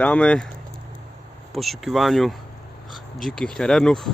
Witamy w poszukiwaniu dzikich terenów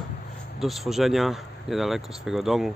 do stworzenia niedaleko swojego domu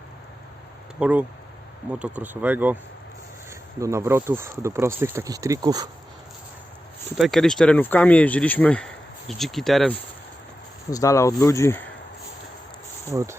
toru motocrossowego do nawrotów, do prostych takich trików. Tutaj kiedyś terenówkami jeździliśmy z dziki teren z dala od ludzi, od,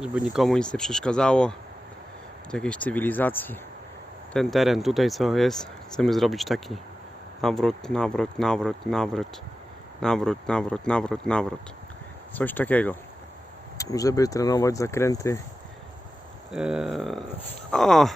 żeby nikomu nic nie przeszkadzało, od jakiejś cywilizacji. Ten teren tutaj co jest, chcemy zrobić taki nawrót, nawrót, nawrót, nawrót, nawrót, nawrót, nawrót, nawrót. Coś takiego. Żeby trenować zakręty. Eee, a,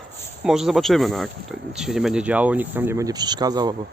może zobaczymy, no jak tutaj nic się nie będzie działo, nikt nam nie będzie przeszkadzał, albo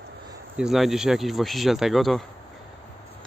nie znajdzie się jakiś właściciel tego, to,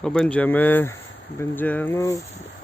to będziemy, będzie, no,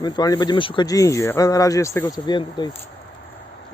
ewentualnie będziemy szukać gdzie indziej, ale na razie z tego co wiem, tutaj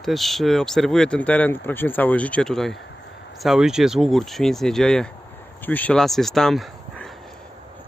też y, obserwuję ten teren praktycznie całe życie tutaj. Całe życie jest ługór, tu się nic nie dzieje. Oczywiście las jest tam.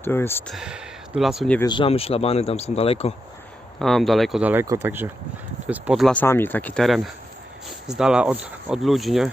To jest. Do lasu nie wjeżdżamy, szlabany tam są daleko. Tam daleko, daleko, także to jest pod lasami taki teren. Z dala od, od ludzi, nie? Eee,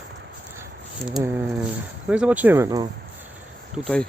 No i zobaczymy, no. Tutaj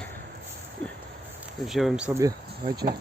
wziąłem sobie, słuchajcie,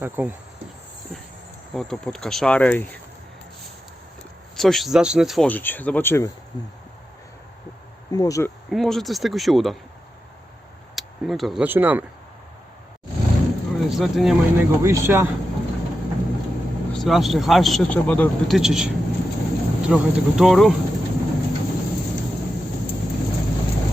taką oto podkaszarę i coś zacznę tworzyć. Zobaczymy. Może, może coś z tego się uda. No to zaczynamy. No niestety nie ma innego wyjścia. Strasznie haszcze, trzeba wytyczyć trochę tego toru.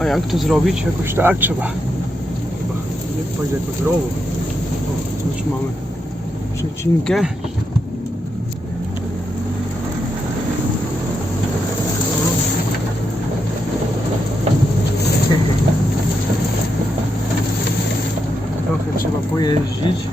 A jak to zrobić? Jakoś tak trzeba. Chyba nie wpaść jako zdrowo. O, już mamy przecinkę. Trochę trzeba pojeździć.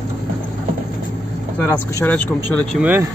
Zaraz kosiareczką przelecimy.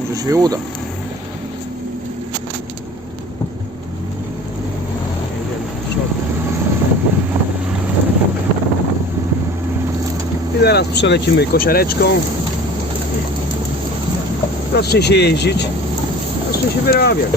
Może się uda. I zaraz przelecimy kosiareczką. Zacznie się jeździć. Zacznie się wyrabiać.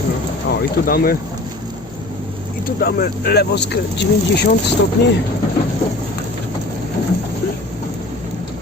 No. O i tu damy tu damy lewoskę 90 stopni.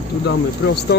Tu damy prostą.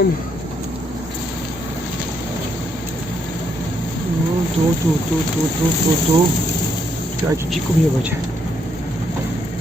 No, tu, tu, tu, tu, tu, tu, tu. Czekajcie, dzików nie.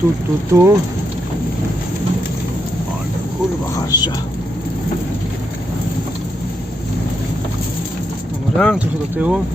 Tu, tu, tu. Ale kurwa harcza. Dobra, trochę do tyłu.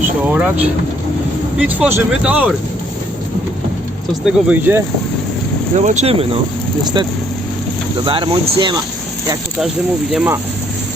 Przeorać i tworzymy tor. Co z tego wyjdzie? Zobaczymy, no. Niestety. Za darmo nic nie ma. Jak to każdy mówi, nie ma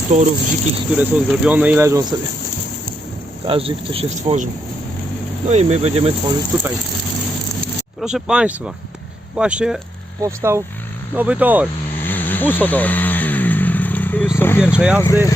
torów dzikich, które są zrobione i leżą sobie. Każdy, kto się stworzył. No i my będziemy tworzyć tutaj. Proszę Państwa, właśnie powstał nowy tor. Busotor. I już są pierwsze jazdy.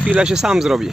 Chwilę się sam zrobi.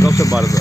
Proszę bardzo.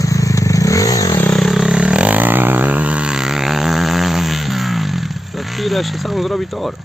Za chwilę się sam zrobi tor.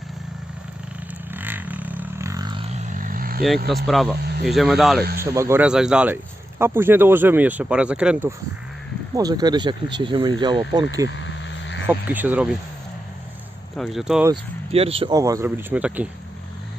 Piękna sprawa. Jedziemy dalej. Trzeba go rezać dalej. A później dołożymy jeszcze parę zakrętów. Może kiedyś jak nic się nie będzie działo, ponki, hopki się zrobi. Także to jest pierwszy owal. Zrobiliśmy taki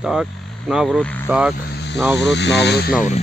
tak, nawrót, tak, nawrót, nawrót, nawrót.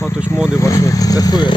Otóż młody właśnie testuje to.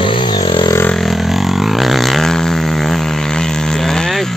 Pięk.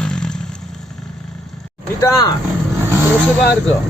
I tak, proszę bardzo.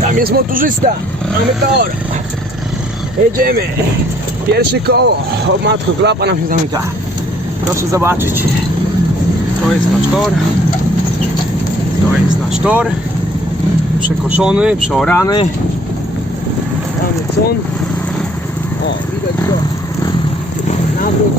Tam jest motorzysta, mamy tor. Jedziemy. Pierwsze koło. O matko, klapa nam się zamyka. Proszę zobaczyć. To jest nasz tor. To jest nasz tor przekoszony, przeorany. Mamy con. O, widać go. Nawrót.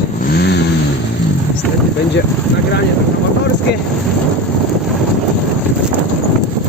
Niestety będzie nagranie amatorskie.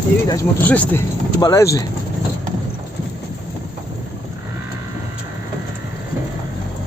Nie widać motorzysty. Chyba leży.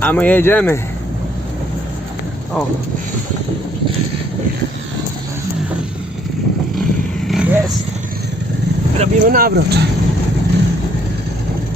A my jedziemy. O. Jest. Robimy nawrot.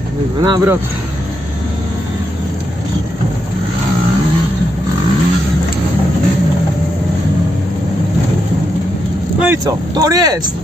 Robimy nawrot. No i co? Tor jest!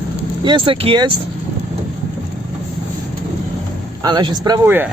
Jest jaki jest. Ale się sprawuje.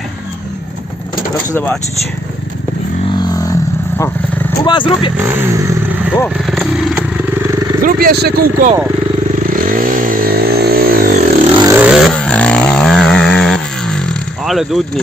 Proszę zobaczyć. O, Kuba, zrób je... O! Zrób jeszcze kółko! Ale dudni.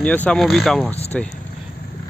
Niesamowita moc tej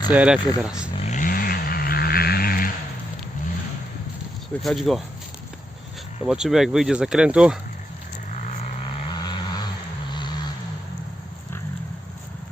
CRF-ie teraz. Słychać go. Zobaczymy jak wyjdzie z zakrętu.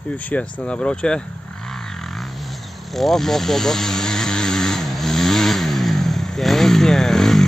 Już jest na nawrocie. O, mokło go. Pięknie.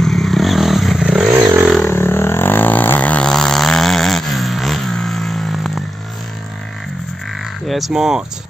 Jest moc.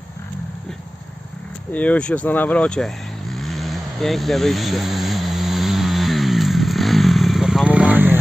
Już jest na nawrocie. Piękne wyjście. To hamowanie.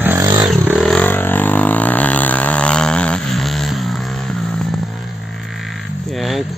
Pięknie.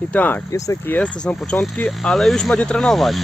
I tak, jest jaki jest, to są początki, ale już macie trenować.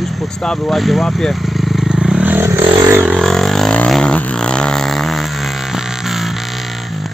Już podstawy ładnie łapie.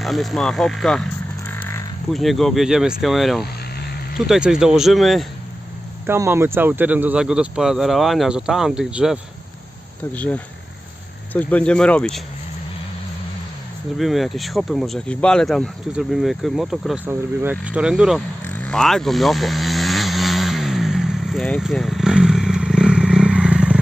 Tam jest mała chopka. Później go objedziemy z kamerą. Tutaj coś dołożymy. Tam mamy cały teren do zagospodarowania, że tam tych drzew. Także coś będziemy robić. Zrobimy jakieś hopy, może jakieś bale tam. Tu zrobimy motocross, tam zrobimy jakieś to enduro. A, go miofło. Pięknie.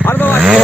Bardzo ładnie.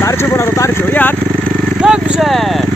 Tarciu, bo na dotarciu. Jak? Dobrze!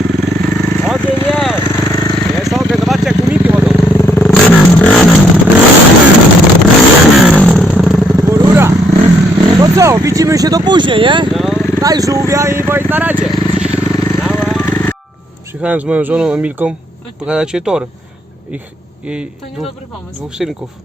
Ogień jest! Jest ogień, zobaczcie jak tłumiki chodzą. Burura! No co, widzimy się do później, nie? No. Daj żółwia i Wojt na radzie. Przyjechałem z moją żoną Emilką pokazać jej tor. Ich, jej To dwóch, niedobry pomysł. dwóch synków.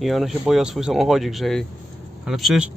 I ona się boi o swój samochodzik, że jej... Ale przecież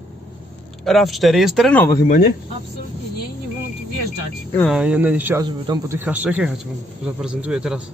RAV4 jest terenowy chyba, nie? Absolutnie nie i nie wolno tu wjeżdżać. A, i ona nie chciała, żeby tam po tych chaszczach jechać. bo Zaprezentuję teraz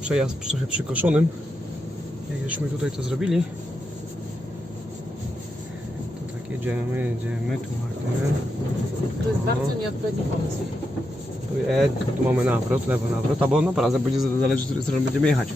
przejazd trochę przykoszonym. Jak żeśmy tutaj to zrobili. Jedziemy, jedziemy, tu mamy. To jest bardzo nieodpowiedni pomysł. Tu jest, tu mamy nawrot, lewo nawrot, albo naprawdę będzie z- zależy, z której strony będziemy jechać.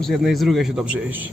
Z jednej i z drugiej się dobrze jeździ.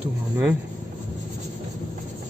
Tu mamy.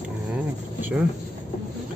O, widzicie?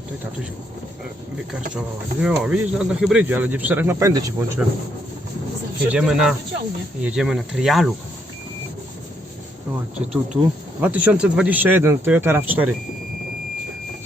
Tutaj tatuś e, wykarczował ładnie. O, widzisz, na, na hybrydzie, ale nie w czterech napędy ci włączyłem. Jedziemy na-. Jedziemy na trialu. Zobaczcie, tu, tu. 2021 Toyota RAV4.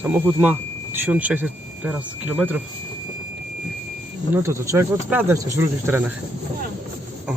Samochód ma 1600 teraz kilometrów. No to to trzeba go sprawdzać też w różnych terenach. O,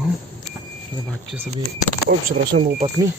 zobaczcie sobie. O, przepraszam, bo upadł mi.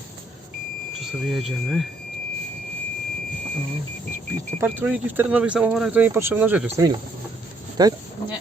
Tu sobie jedziemy. O, partroniki w terenowych samochodach to niepotrzebna rzecz, jest Emil. Tak? Nie.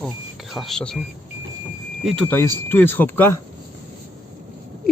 O, jakie haszcze są. I tutaj jest, tu jest chopka.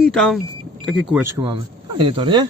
I tam takie kółeczko mamy. Fajny tor, nie?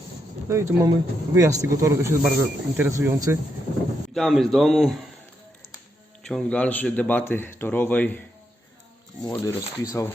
No i tu mamy wyjazd tego toru, też jest bardzo interesujący. Witamy z domu. Ciąg dalszy debaty torowej. Młody rozpisał.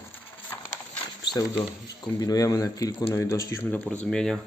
Pseudo kombinujemy na kilku, no i doszliśmy do porozumienia.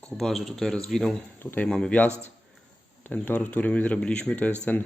Kuba, że tutaj rozwinął. Tutaj mamy wjazd. Ten tor, który my zrobiliśmy, to jest ten,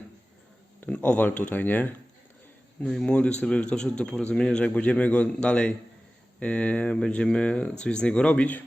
ten owal tutaj, nie? No i młody sobie doszedł do porozumienia, że jak będziemy go dalej, będziemy coś z niego robić,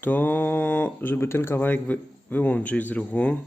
to żeby ten kawałek wy, wyłączyć z ruchu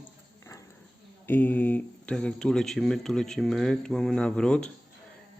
i tak jak tu lecimy, tu lecimy, tu mamy nawrót.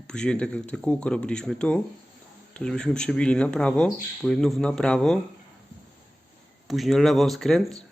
I później tak jak te kółko robiliśmy tu, to żebyśmy przebili na prawo, później znów na prawo, później lewo skręt,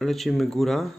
lecimy góra,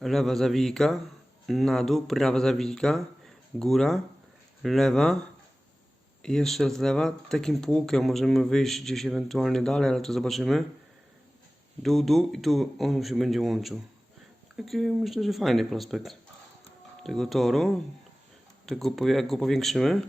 lewa zawijka, na dół, prawa zawijka, góra, lewa, jeszcze z lewa. Takim półkiem możemy wyjść gdzieś ewentualnie dalej, ale to zobaczymy. Dół, dół i tu on się będzie łączył. Taki myślę, że fajny prospekt tego toru. Tego, jak go powiększymy.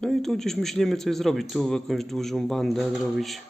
No i tu gdzieś myślimy coś zrobić. Tu jakąś dużą bandę zrobić.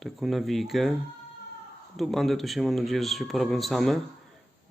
Taką nawijkę. Tu bandy to się mam nadzieję, że się porobią same.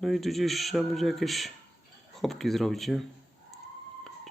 No i tu gdzieś trzeba będzie jakieś chopki zrobić, nie?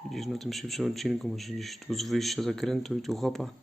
Gdzieś na tym szybszym odcinku, może gdzieś tu z wyjścia zakrętu i tu chopa.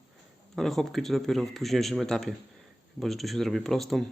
Ale chopki to dopiero w późniejszym etapie. Chyba, że tu się zrobi prostą.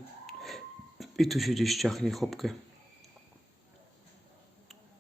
I tu się gdzieś ciachnie chopkę.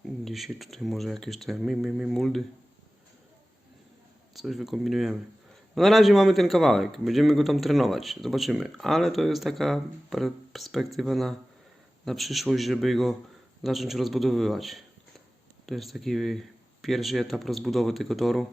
Gdzieś tutaj może jakieś te mi, mi, mi muldy. Coś wykombinujemy. No na razie mamy ten kawałek. Będziemy go tam trenować. Zobaczymy. Ale to jest taka perspektywa na, na przyszłość, żeby go zacząć rozbudowywać. To jest taki pierwszy etap rozbudowy tego toru.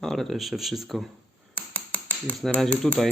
Ale to jeszcze wszystko jest na razie tutaj.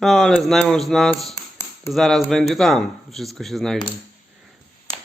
Ale znając nas, to zaraz będzie tam. Wszystko się znajdzie.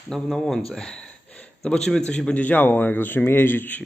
Na, na łące. Zobaczymy, co się będzie działo, jak zaczniemy jeździć.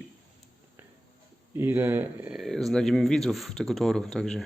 Ile e, znajdziemy widzów tego toru, także.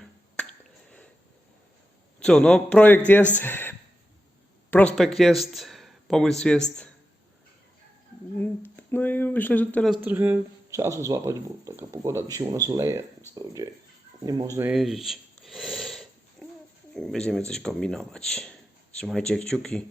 Co, no, projekt jest, prospekt jest, pomysł jest. No i myślę, że teraz trochę czasu złapać, bo taka pogoda mi się u nas leje, gdzie nie można jeździć. Będziemy coś kombinować. Trzymajcie kciuki.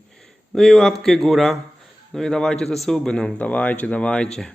No i łapkę góra. No i dawajcie te suby nam. Dawajcie, dawajcie.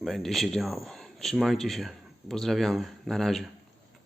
Będzie się działo. Trzymajcie się. Pozdrawiamy. Na razie.